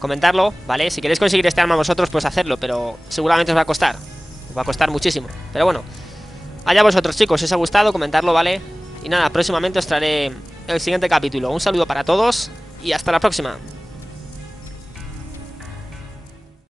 comentarlo, ¿vale? Si queréis conseguir este arma vosotros, pues hacerlo Pero seguramente os va a costar. Os va a costar muchísimo. Pero bueno Allá vosotros chicos, si os ha gustado, comentarlo, ¿vale? Y nada, próximamente os traeré el siguiente capítulo. Un saludo para todos y hasta la próxima.